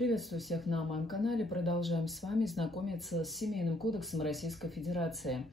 Приветствую всех на моем канале. Продолжаем с вами знакомиться с Семейным кодексом Российской Федерации.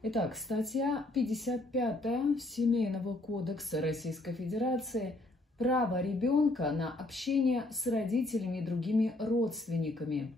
Итак, статья 55 Семейного кодекса Российской Федерации «Право ребенка на общение с родителями и другими родственниками».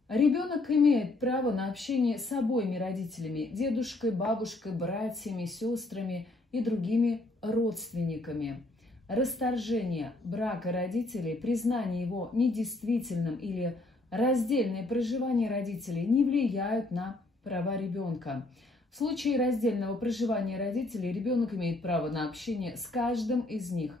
Ребенок имеет право на общение с обоими родителями, дедушкой, бабушкой, братьями, сестрами и другими родственниками расторжение брака родителей, признание его недействительным или раздельное проживание родителей не влияют на права ребенка. В случае раздельного проживания родителей ребенок имеет право на общение с каждым из них.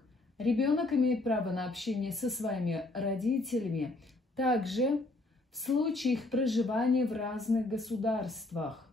Ребенок имеет право на общение со своими родителями. Также в случае их проживания в разных государствах.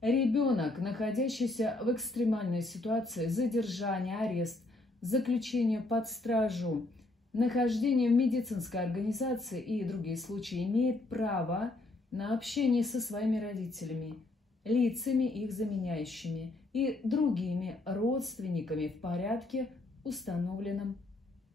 Ребенок, находящийся в экстремальной ситуации, задержания, арест – заключение под стражу, нахождение в медицинской организации и другие случаи имеет право на общение со своими родителями, лицами их заменяющими и другими родственниками в порядке, установленном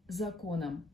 законом.